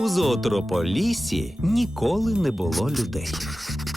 У зоотрополісі ніколи не було людей.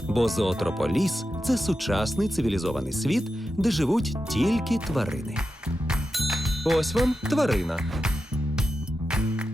Бо зоотрополіс це сучасний цивілізований світ, де живуть тільки тварини. Ось вам тварина.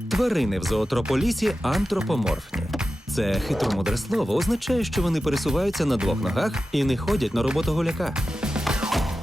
Тварини в зоотрополісі антропоморфні. Це хитромудре слово означає, що вони пересуваються на двох ногах і не ходять на роботу голяка.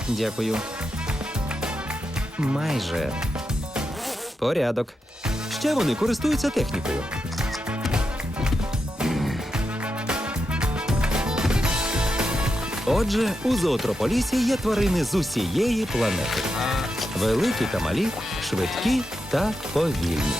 Дякую. Майже. Порядок. Ще вони користуються технікою. Отже, у зоотрополісі є тварини з усієї планети. Великі та малі, швидкі та повільні.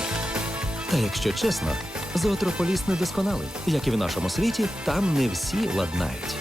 Та якщо чесно, зоотрополіс недосконалий. Як і в нашому світі, там не всі ладнають.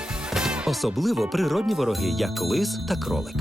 Особливо природні вороги, як лис та кролик.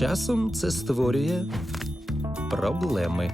Часом це створює проблеми.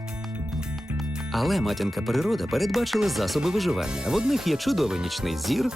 Але матінка природа передбачила засоби виживання. В одних є чудовий нічний зір,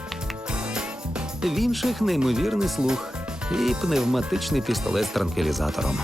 в інших неймовірний слух і пневматичний пістолет з транквілізатором.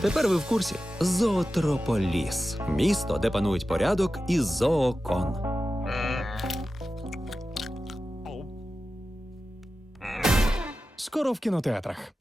Тепер ви в курсі Зоотрополіс місто, де панують порядок і зоокон. Скоро в кінотеатрах.